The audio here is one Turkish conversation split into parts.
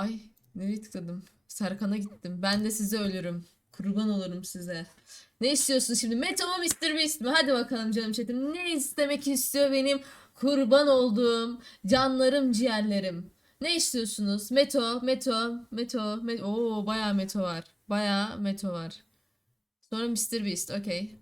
Ay nereye tıkladım? Serkan'a gittim. Ben de size ölürüm. Kurban olurum size. Ne istiyorsun şimdi? Meto mu Mr. Beast mi? Hadi bakalım canım chatim. Ne istemek istiyor benim kurban olduğum canlarım ciğerlerim? Ne istiyorsunuz? Meto, Meto, Meto, Meto. Oo bayağı Meto var. Bayağı Meto var. Sonra Mr. Beast. Okey.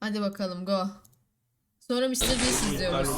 Hadi bakalım go. Sonra Mr. Beast izliyoruz.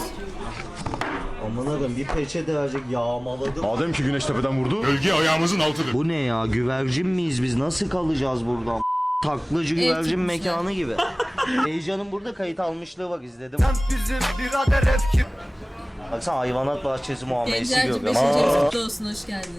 Aman adam bir peçete verecek yağmaladım. Madem ki güneş tepeden vurdu, bölge ayağımızın altıdır. Bu ne ya güvercin miyiz biz nasıl kalacağız buradan? Taklacı güvercin mekanı gibi. Heyecanın burada kayıt almışlığı bak izledim. Baksana hayvanat bahçesi muamelesi Gencer'cim 5. görüyorum. Aa, kutlu olsun hoş geldin.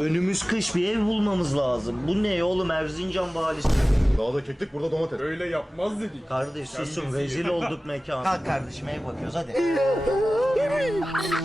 önümüz kış bir ev bulmamız lazım. Bu ne oğlum Erzincan valisi. Dağda keklik, burada domates. Öyle yapmaz dedik. Kardeş susun rezil olduk mekan. Kalk kardeşim ev bakıyoruz hadi.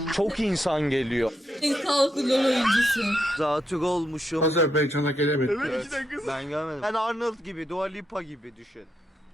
Çok insan geliyor. En sağlıklı LoL oyuncusu. Zatürk olmuşum. Azerbaycan'a gelemedik. Ben görmedim. Ben Arnold gibi, Dua Lipa gibi düşün.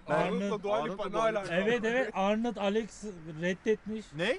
Arnold'la Dua Lipa ne alaka? Evet evet Arnold Alex reddetmiş. Ne?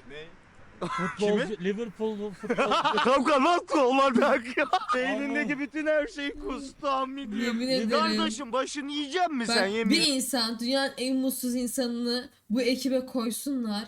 Futbolcu Liverpool futbol. Kanka nasıl olacak ya? Allah. Beynindeki bütün her şey kustu amin Yemin ederim. Kardeşim başını yiyecek mi sen Bak yemin bir insan dünyanın en mutsuz insanını bu ekibe koysunlar.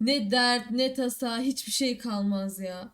Ne dert ne tasa hiçbir şey kalmaz ya.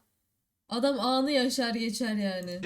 Adam anı yaşar geçer yani.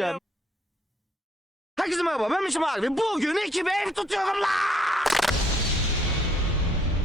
Herkese merhaba ben Mişim abi. Bugün ekibe ev tutuyorum la.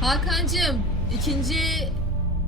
Hakan'cım ikinci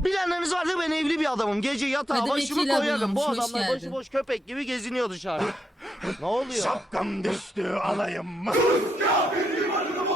Bilenleriniz vardır ben evli bir adamım. Gece yatağa Kadın başımı ekiyle koyarım. Bu hoş adamlar geldin. başıboş köpek gibi geziniyor dışarıda. ne oluyor? Şapkam düştü alayım mı?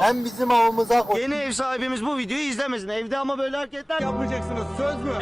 Hem bizim avımıza Yeni ev sahibimiz bu videoyu izlemesin. Evde ama böyle hareketler Yapmayacaksınız söz mü?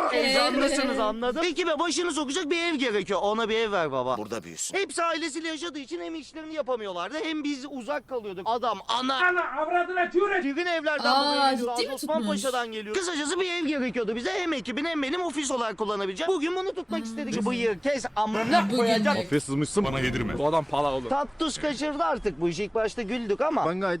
Heyecanlısınız anladım. Ekibe başını sokacak bir ev gerekiyor. Ona bir ev ver baba. Burada büyüsün. Hepsi ailesiyle yaşadığı için hem işlerini yapamıyorlardı hem biz uzak kalıyorduk. Adam ana. Ana avradına türet. Düğün evlerden Aa, buraya geliyor. ciddi mi Osman tutmuş? Paşa'dan geliyor. Kısacası bir ev gerekiyordu bize. Hem ekibin hem benim ofis olarak kullanabileceğim. Bugün bunu tutmak istedik. Şu bıyığı kes amına Bu koyacak. günlük. Ve sızmışsın bana yedirme. Bu adam pala oğlum. Tatlus kaçırdı artık bu işi. İlk başta güldük ama. Ben gayet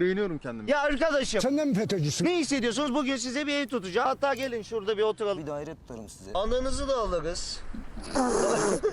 beğeniyorum kendimi. Ya arkadaşım. Sen de mi FETÖ'cüsün? Ne hissediyorsunuz? Bugün size bir ev tutacağım. Hatta gelin şurada bir oturalım. Bir daire tutarım size. Ananızı da alırız.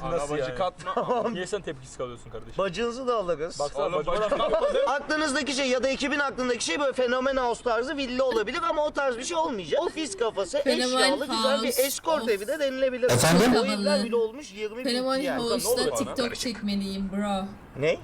Ana bacı katma. Niye sen tepkisiz kalıyorsun kardeşim? Bacınızı da alırız. Baksana bacı Aklınızdaki şey ya da ekibin aklındaki şey böyle fenomen house tarzı villa olabilir ama o tarz bir şey olmayacak. Ofis kafası, Fenomen eşyalı güzel bir house, escort of. evi de denilebilir. Efendim? O evler bile olmuş 20 bin Fenomen yani. House'da TikTok çekmeliyim bro. Ne?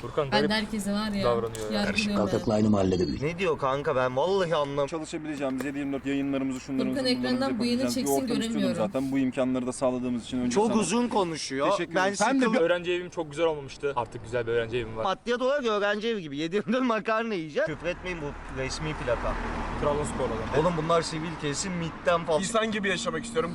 Furkan Ben garip de herkese var ya. davranıyor ya. yargılıyorum. aynı mahallede büyüdük. Ne diyor kanka ben vallahi anlamadım. çalışabileceğimiz 7-24 yayınlarımızı şunlarımızı Furkan ekrandan bunlarımızı bıyığını yapabileceğimiz bir çeksin, ortam istiyordum göremiyorum. Zaten bu imkanları da sağladığımız için önce Çok sana uzun konuşuyor. Teşekkür ben ederim. Sen de sıkıldım. Öğrenci evim çok güzel olmamıştı. Artık güzel bir öğrenci evim var. Maddiyat olarak öğrenci evi gibi. 7-24 makarna yiyeceğiz. Küfretmeyin bu resmi plaka. Trabzonspor adam. Oğlum bunlar sivil kesim MIT'ten falan. İnsan gibi yaşamak istiyorum.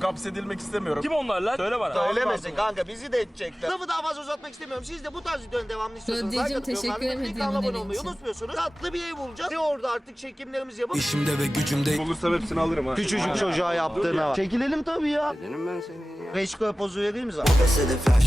Gapsedilmek istemiyorum. Kim onlar lan? Söyle bana. Söylemesin kanka bizi de edecekler. Lafı daha fazla uzatmak istemiyorum. Siz de bu tarz videonun devamını like atıyorum. teşekkür ederim kanala abone olmayı unutmuyorsunuz. Tatlı bir ev bulacağız. Ve orada artık çekimlerimizi yapıp İşimde ve gücümde Olursa hepsini alırım ha. küçücük çocuğa yaptığına bak. Çekilelim tabii ya. Dedim ben seni ya. Reşko pozu vereyim mi sana?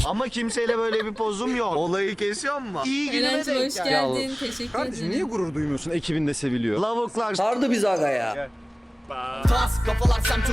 Ama kimseyle böyle bir pozum yok. Olayı kesiyor mu? İyi günüme Eren'cim denk hoş gel. geldin. Teşekkür Kardeşim ederim. niye gurur duymuyorsun? Ekibinde seviliyor. Lavuklar. sardı bizi aga ya.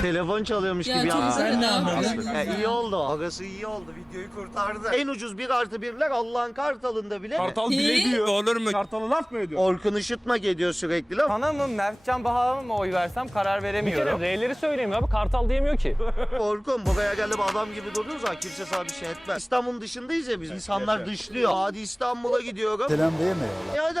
Telefon çalıyormuş Ya gibi çok ya. güzel ne yapıyorsun? Ya iyi oldu. Agası iyi oldu. Videoyu kurtardı. En ucuz bir artı birler Allah'ın kartalında bile. Kartal İyi. bile diyor. Olur mu? Kartalı laf mı ediyor? Orkun Işıtmak ediyor sürekli laf. Sana mı Mertcan Bahar'a mı oy versem karar veremiyorum. Bir kere R'leri söyleyeyim abi Kartal diyemiyor ki. Orkun buraya gelip adam gibi durduğun zaman kimse sana bir şey etmez. İstanbul'un dışındayız ya biz. İnsanlar dışlıyor. Hadi İstanbul'a gidiyorum. Selam diyemiyorlar. Ya hadi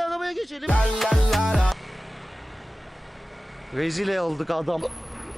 arabaya geçelim. Rezil olduk adam.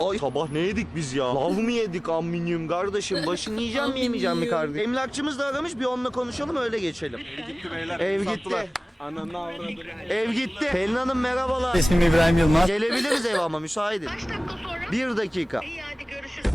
Ay sabah ne yedik biz ya? Lav mı yedik aminyum kardeşim? Başını yiyeceğim mi yemeyeceğim mi kardeşim? Emlakçımız da aramış bir onunla konuşalım öyle geçelim. Gitti beyler. Ev gitti. Ananı avradını. Ev gitti. Pelin Hanım merhabalar. İsmim İbrahim Yılmaz. Gelebiliriz eve ama müsaitim. Kaç dakika sonra? Bir dakika. İyi hadi görüşürüz.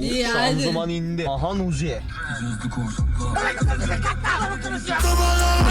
İyi hadi. Şanzıman indi. Aha Nuzi.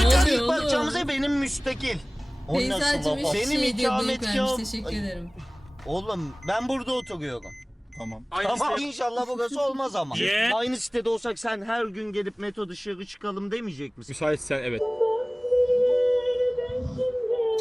Ne oluyor İlk oğlum? bakacağımız ev benim müstakil. O nasıl Beyza'cığım laf? 3 Benim şey bıyık vermiş. ikametgahım. Teşekkür ederim. Oğlum ben burada oturuyorum. Tamam. Tamam inşallah burası olmaz ama. Aynı sitede olsak sen her gün gelip meto dışarı çıkalım demeyecek misin? Müsaitsen evet.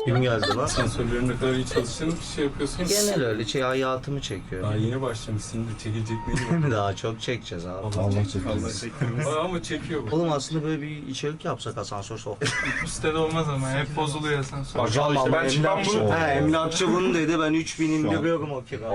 Kim geldi lan? Sensörlerin ne kadar iyi çalıştığını şey yapıyorsun. Genel öyle şey hayatımı çekiyor. Daha yeni başlamışsın da çekilecek ne yok. Daha çok çekeceğiz abi. Allah çektirmez. Aa, Ama çekiyor bu. Oğlum aslında böyle bir içerik yapsak asansör sohbet. Bu sitede olmaz ama hep bozuluyor sonra. Hocam işte ben çıkan bunu. He emlakçı bunu dedi ben 3000 indiriyorum o kira.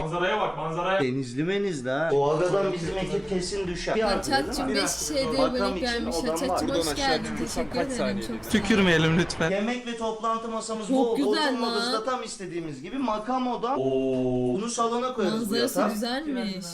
Manzaraya bak manzaraya. Denizli menizli ha. O aradan bizim ekip kesin düşer. Bir Haçatçım 5 şişeye de gelmiş. var. Buradan hoş geldin. Teşekkür ederim. Tükürmeyelim lütfen. Yemek ve toplantı masamız Çok bol. güzel Oturma lan. odası da tam istediğimiz gibi. Makam oda. Bunu salona koyarız bu manzarası yatağı. güzelmiş.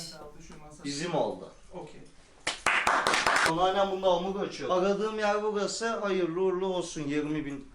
Bizim oldu. Okey. Anneannem bunda hamur açıyor. Aradığım yer burası. Hayırlı uğurlu olsun. 20 bin.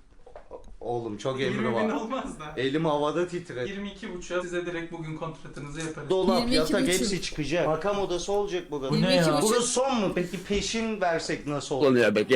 Oğlum çok emri 20 bin var. olmaz da. Elim havada titredi. 22 buçuğa size direkt bugün kontratınızı yaparız. Dolap, 22 yatak buçuk. hepsi çıkacak. Makam odası olacak burada. Bu ne ya? Burası son mu? Peki peşin versek nasıl olur?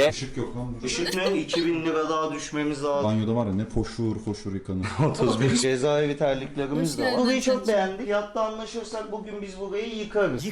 Işık yok lan. Işık ne? 2000 lira daha düşmemiz lazım. Banyoda var ya ne foşur foşur yıkanır. 31 cezaevi terliklerimiz de var. Burayı çok beğendik. Yatta anlaşırsak bugün biz burayı yıkarız.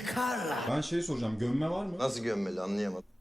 ben şey soracağım gömme var mı? Nasıl gömmeli anlayamadım.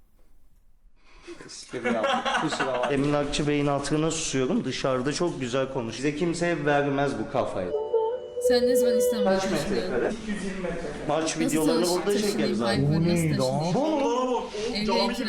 Kusura bakma. Emlakçı Bey'in hatırına susuyorum. Dışarıda çok güzel konuş. Size kimse vermez bu kafayı. Sen ne zaman İstanbul'a Kaç taşınıyorsun? metrekare? Maç videolarını burada çekeriz abi. Hayvan, nasıl taşınayım? Evdeyken. Ay Nasıl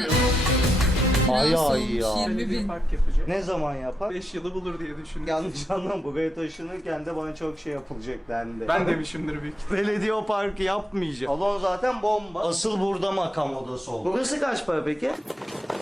ay olmuş? ya. 20 bin. Park yapacak. Ne zaman yapar? 5 yılı bulur diye düşündüm. Yanlış anlam buraya taşınırken de bana çok şey yapılacak dendi. Ben demişimdir büyük ihtimalle. Belediye o parkı yapmayacak. Salon zaten bomba. Asıl burada makam odası oldu. Burası kaç para peki?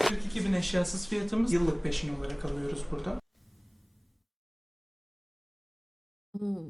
42 bin eşyasız fiyatımız. Yıllık peşin olarak alıyoruz burada. Oo.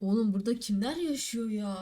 Oğlum burada kimler yaşıyor ya?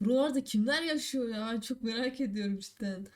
Buralarda kimler yaşıyor ya? Ben çok merak ediyorum cidden.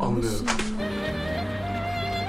Anlıyorum.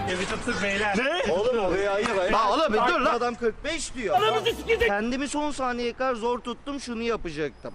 Evi tuttuk beyler. Oğlum oraya hayır hayır. Ha oğlum bir dur lan. Adam 45 diyor. Kendimi son saniyeye kadar zor tuttum şunu yapacaktım.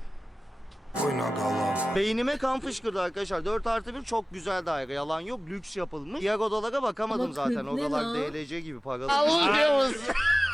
Beynime kan fışkırdı arkadaşlar. 4 artı 1 çok güzel daire. Yalan yok. Lüks yapılmış. Diğer odalara bakamadım Ama zaten. ne Odalar lan? DLC gibi paralı. Allah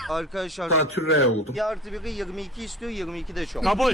Arkadaşlar Katürre oldum. bir artı biri 22 istiyor 22 de çok. Kabul.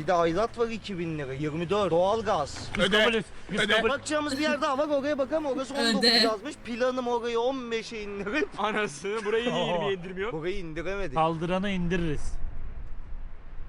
Bir de aidat var 2000 lira 24 doğalgaz. Biz kabulüz. Biz kabul. Bakacağımız bir yer daha var oraya bakalım orası 19 Öde. yazmış. Planım orayı 15'e indirip Anasını burayı niye 20'ye indirmiyor? burayı indiremedik. Kaldırana indiririz.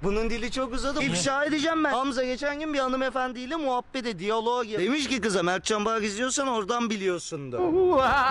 Bunun dili çok uzadı. İfşa edeceğim ben. Hamza geçen gün bir hanımefendiyle muhabbete, diyaloğa girdi. Demiş ki kıza Mertcan Bağır izliyorsan oradan biliyorsundur.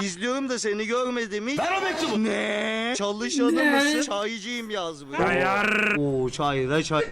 İzliyorum da seni görmedim hiç. Ver o mektubu. Ne? Çalışanı Ne? mısın? Çaycıyım yazmış. Ayar. Oo çayda çay.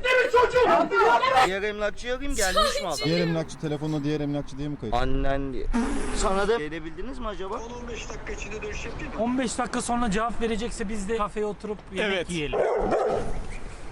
Diğer emlakçıyı arayayım gelmiş mi adam? Diğer emlakçı telefonla diğer emlakçı diye mi kayıt? Annen diye. Sana da gelebildiniz mi acaba? 15 dakika sonra cevap verecekse biz de kafeye oturup yemek Evet. yiyelim.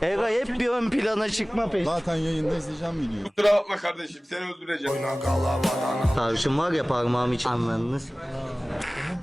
Eva hep bir ön plana çıkma peşinde. Zaten yayında izleyeceğim videoyu. Kusura bakma kardeşim seni öldüreceğim. Tarşım var ya parmağım için anladınız.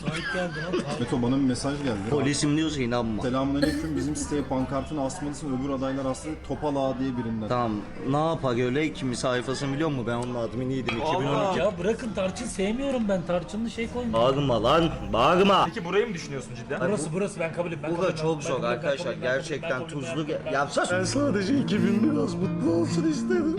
Tayyip geldi lan. Meto bana bir mesaj geldi. Polisim diyorsa inanma. Selamünaleyküm bizim siteye pankartını asmalısın öbür adaylar aslında Topal Ağa diye birinden. Tamam ne yapar öyle kimi sayfasını biliyor musun? Ben onun adminiydim 2012. Ya bırakın tarçın sevmiyorum ben. Tarçınlı şey koyma. Bağırma lan bağırma. Peki burayı mı düşünüyorsun cidden? Burası burası ben kabulüm. Ben Bu da kabulüm, çok ben zor arkadaşlar gerçekten tuzlu. Yapsa ben sadece 2000 biraz mutlu olsun istedim.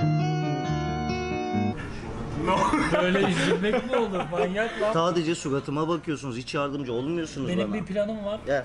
Böyle üzülmek mi olur manyak lan? Sadece suratıma bakıyorsunuz hiç yardımcı olmuyorsunuz Benim bana. bir planım var. Gel.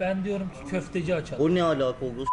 Ben diyorum ki köfteci açalım. O ne alaka oldu?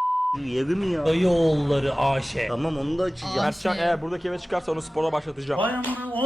Yeri mi ya? Dayı oğulları AŞ. Tamam onu da açacağım. Mertcan eğer buradaki eve çıkarsa onu spora başlatacağım.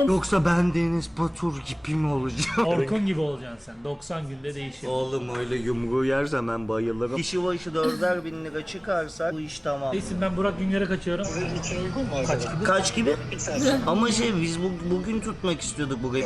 Yoksa ben Deniz Batur gibi mi olacağım? Orkun gibi olacaksın sen. 90 günde değişir. Oğlum öyle yumruğu yersem ben bayılırım. Kişi başı dörder bin lira çıkarsa bu iş tamam. Neyse ben Burak Günler'e kaçıyorum. Kaç gibi? Kaç gibi? Ama şey biz bu, bugün tutmak istiyorduk burayı.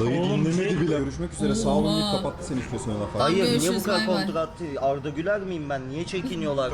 Dayı Oğlum, dinlemedi şey- bile. Görüşmek üzere sağ olun deyip kapattı seni üstüne laf. Hayır niye bu Görüşürüz, kadar bay bay. kontrat Arda Güler miyim ben? Niye çekiniyorlar?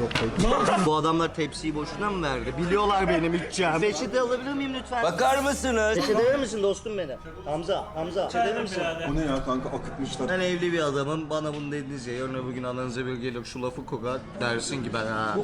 Yok kayıt. bu adamlar tepsiyi boşuna mı verdi? Biliyorlar benim içeceğim. Peçete alabilir miyim lütfen? Bakar mısınız? Peçete verir misin dostum benim? Hamza, Hamza. Peçete verir misin? Bu ne ya kanka akıtmışlar. Ben evli bir adamım. Bana bunu dediniz ya. Yarın öbür gün ananıza bir gelir şu lafı kokar. Dersin ki ben ha.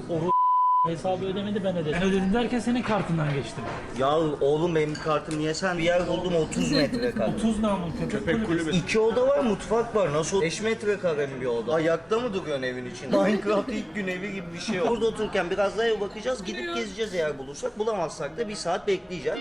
Hesabı ödemedi ben ödedim. Ben ödedim derken senin kartından geçtim. Ya oğlum benim kartım niye sen? Bir yer buldum 30 metrekare. 30 namul köpek, kulübesi. İki oda var, mutfak var. Nasıl? 5 metrekare mi bir oda? Ayakta mı duruyorsun evin içinde? Minecraft ilk gün evi gibi bir şey yok. Burada otururken biraz daha bakacağız. Gidip gezeceğiz eğer bulursak. Bulamazsak da bir saat bekleyeceğiz.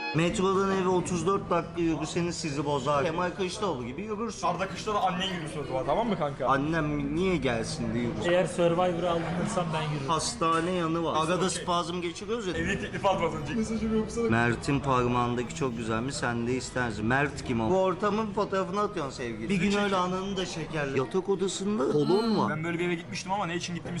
Metrodan eve 34 dakika yürüseniz sizi bozar. Kemal Kılıçdaroğlu gibi yürürsün. Arda kışta da annen yürüsün o zaman tamam mı kanka? Annem niye gelsin diye yürürsün. Eğer Survivor'ı alınırsam ben yürürüm. Hastane yanı var. Arada spazm geçiriyoruz ya. Evlilik teklifi atmadın. Mert'in parmağındaki çok güzelmiş sen de istersin. Mert kim o? Bu ortamın fotoğrafını atıyorsun sevgili. Bir gün öyle ananı da şekerli. Yatak odasında kolon var. Ben böyle bir eve gitmiştim ama ne için gittiğimi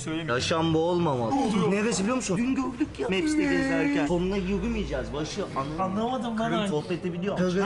söylemiyorum. Yaşam bu olmamalı. Neresi biliyor musun? Dün gördük ya. Maps'te gezerken. Sonuna yürümeyeceğiz. Başı anı. Anlamadım lan. Kırın ben. sohbeti biliyor musun?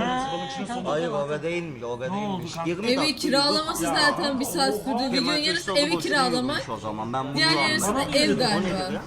Hayır orada değil mi? Orada değilmiş. 20 dakika Evi kiralaması yürüdük. zaten bir saat sürdü. Kemal Videonun yarısı Kılıçdaroğlu evi boşuna kiralamak. yürümüş O zaman ben bunu Diğer yarısı da anlamadım. ev galiba. ya?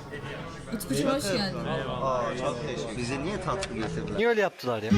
Utkucuğum hoş geldin. Aa, çok teşekkür. Bize niye tatlı getirdiler? Niye öyle yaptılar ya?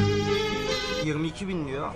22 bin diyor.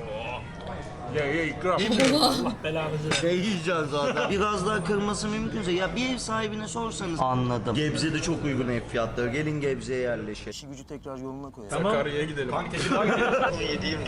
Ya ya ikram. Allah belanızı. Ne yiyeceğiz zaten? Biraz daha kırması mümkünse. Ya bir ev sahibine sorsanız. Anladım. Gebze'de çok uygun ev fiyatları. Gelin Gebze'ye yerleşin. İşi gücü tekrar yoluna koyalım. Tamam. Sakarya'ya gidelim. Kanka Tekirdağ'a gidelim.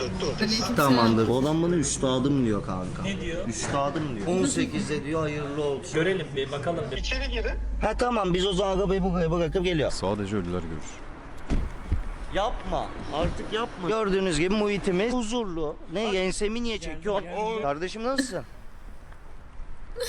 Tamamdır. O adam bana üstadım diyor kanka. Ne diyor? Üstadım diyor. 18'de diyor hayırlı olsun. Görelim bir bakalım bir. Ha tamam biz o zaman arabayı buraya bırakıp geliyor. Sadece ölüler görür. Yapma. Artık yapma. Gördüğünüz gibi muhitimiz huzurlu. Ne ensemi niye çekiyor? Kardeşim nasılsın?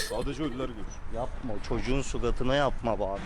Sadece ölüler görür. Yapma o çocuğun suratına yapma bari.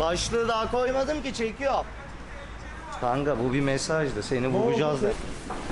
Başlığı daha koymadım ki çekiyor. Kanka bu bir mesajdı. Seni vuracağız da.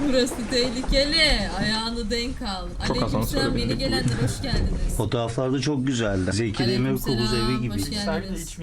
Burası tehlikeli. Ayağını denk al. Aleykümselam yeni gelenler hoş geldiniz. Fotoğraflarda çok güzeldi. Zeki Demirkubuz Aleykümselam, evi gibi. Hoş geldiniz. İç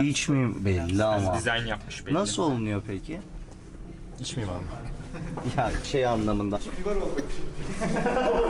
Hiç mi belli ama. Dizayn yapmış belli. Nasıl olunuyor peki? İç miyim abi? Ya şey anlamında.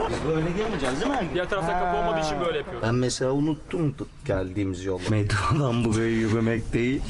Biz böyle gelmeyeceğiz değil mi? Diğer tarafta kapı olmadığı için böyle yapıyorum. Ben mesela unuttum geldiğimiz yolu. Metrodan buraya yürümek değil.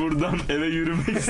Buradan eve yürümek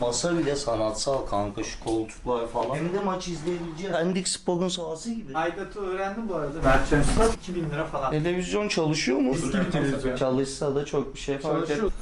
Masa bile sanatsal kanka şu koltuklar falan. Hem de maç izleyebileceğiz. Pendik Spor'un sahası gibi. Aidat'ı öğrendim bu arada. Mertens'ten 2000 lira falan. Televizyon çalışıyor mu? Eski bir televizyon. Çalışsa da çok bir şey fark etmez. Çalışıyor.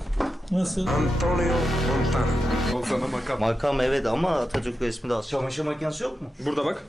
Nasıl? Ol sana makam. Makam evet ama Atatürk resmi de az. Çamaşır makinesi yok mu? Burada bak.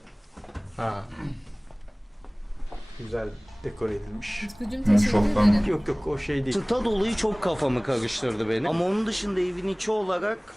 Güzel dekore edilmiş. Utkucuğum teşekkür ederim. Yok yok o şey değil. Stad olayı çok kafamı karıştırdı benim. Ama onun dışında evin içi olarak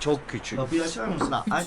çok küçük. Kapıyı açar mısın? Ha, Aç.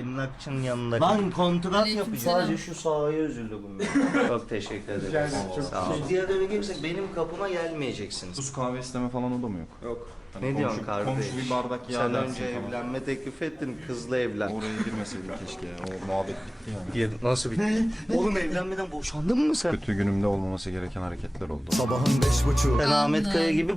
Emlakçının yanında. Ben kontrat Aleyküm yapacağım. selam. Sadece şu sahaya üzüldüm ben. çok teşekkür ederim. Sağ ol. Diğer eve gelirsek benim kapıma gelmeyeceksiniz. Buz kahve isteme falan o da mı yok? Yok. Hani Ne komşu- diyorsun kardeş? Komşu bir bardak yağ Sen dersin önce falan. evlenme teklif ettin, kızla evlen. Oraya girmeseydin keşke ya. O muhabbet bitti yani. Gir- Nasıl bitti? Oğlum evlenmeden boşandın mı sen? Kötü günümde olmaması gereken hareketler oldu. Sabahın beş buçuğu. Sen Ahmet. Kaya gibi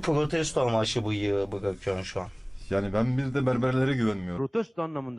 protesto amaçlı bu yığı bırakıyorsun şu an. Yani ben bir de berberlere güvenmiyorum.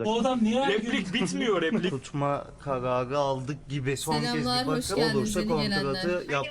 Bu adam niye Replik bitmiyor replik. Tutma kararı aldık gibi. Son Selamlar, hoş kez bir bakım geldiniz olursa yeni kontratı yap.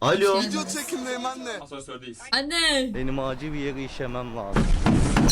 Alo. çekimdeyim anne. Asansördeyiz. Anne. Benim acil bir yere işemem lazım.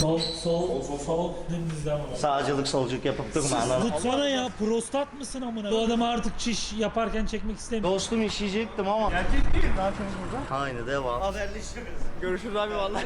sol sol sol dümdüz devam. Sağcılık solculuk yapıp durma anladın. Tutsana ya prostat mısın amına? Bu adamı artık çiş yaparken çekmek istemiyorum. Dostum işeyecektim ama. Gerçek değil. Ne yapıyorsunuz burada? Aynı devam. Haberleşiriz. Görüşürüz abi vallahi.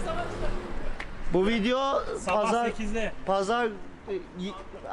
Bu video Sabah pazar 8'de. pazar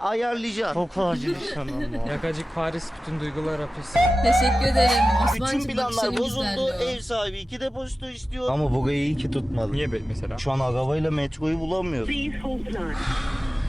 ayarlayacağız. Çok acil işemem lazım. Yakacık Paris bütün duygular hapis. Teşekkür ederim. Bütün Osman'cığım planlar bozuldu. güzeldi. Ev sahibi iki depozito istiyor. Ama burayı iyi ki tutmadı. Niye be mesela? Şu an arabayla metroyu bulamıyoruz.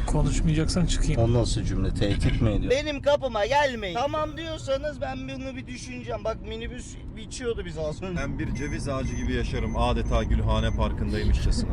Konuşmayacaksan çıkayım. O nasıl cümle? Tehdit mi ediyor? Benim kapıma gelmeyin. Tamam diyorsanız ben bunu bir düşüneceğim. Bak minibüs biçiyordu biz az önce. Ben bir ceviz ağacı gibi yaşarım. Adeta Gülhane Parkı'ndaymışçasına.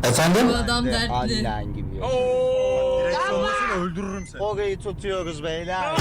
Bu adam dertli. Annen gibi. öldürürüm seni. Orayı tutuyoruz beyler.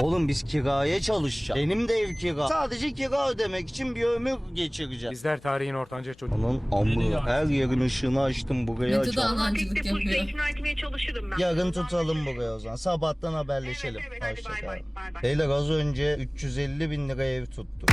Oğlum biz kiraya çalışacağız. Benim de ev kira. Sadece kira ödemek için bir ömür geçireceğiz. Bizler tarihin ortanca çocuğu. Onun amına her yerin ışığını açtım burayı Metoda açalım. alancılık yapıyor. ikna etmeye çalışırım ben. Yarın tutalım burayı o zaman. Sabahtan haberleşelim. Evet, evet, hadi bay Hoşçakalın. bay, bay bay. Beyler az önce 350 bin lira ev tuttuk.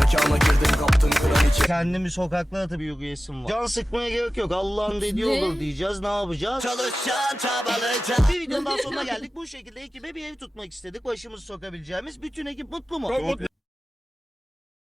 Kendimi sokaklara atıp yürüyesim var. Can sıkmaya gerek yok. Allah'ın dediği Ne? olur diyeceğiz. Ne yapacağız? Çalışacaksın, çabalayacaksın. Bir videonun daha sonuna geldik. Bu şekilde ekibe bir ev tutmak istedik. Başımızı sokabileceğimiz. Bütün ekip mutlu mu?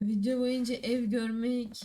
Video boyunca ev görmek.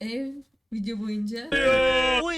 Ev video boyunca.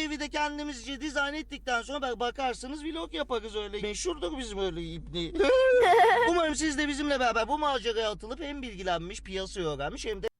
Evi de kendimizce dizayn ettikten sonra bak bakarsınız vlog yaparız öyle. Meşhurdur bizim öyle ipni. Umarım siz de bizimle beraber bu maceraya atılıp hem bilgilenmiş, piyasayı öğrenmiş hem de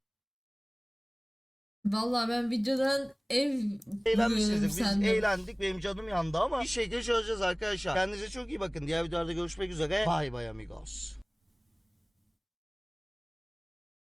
Vallahi ben videodan ev Eğlenmişizdir. Biz senden. eğlendik. Benim canım yandı ama bir şekilde çözeceğiz arkadaşlar. Kendinize çok iyi bakın. Diğer videolarda görüşmek üzere. Bye bye amigos.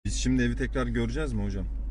Biz şimdi evi tekrar göreceğiz mi hocam?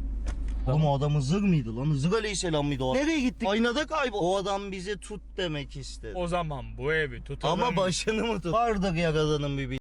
Oğlum o adam Hızır mıydı lan? Hızır Aleyhisselam mıydı o? Nereye gittik? Aynada kaybol. O adam bizi tut demek istedi. O zaman bu evi tutalım. Ama başını mı tut? Vardır yaradanın bir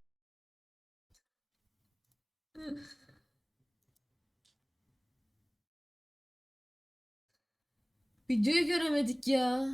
Videoyu göremedik ya.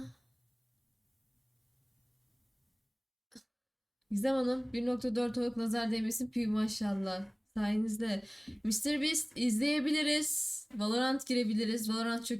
Gizem Hanım 1.4 olarak nazar değmesin püy maşallah. Sayenizde. Mr. Beast izleyebiliriz. Valorant girebiliriz. Valorant çok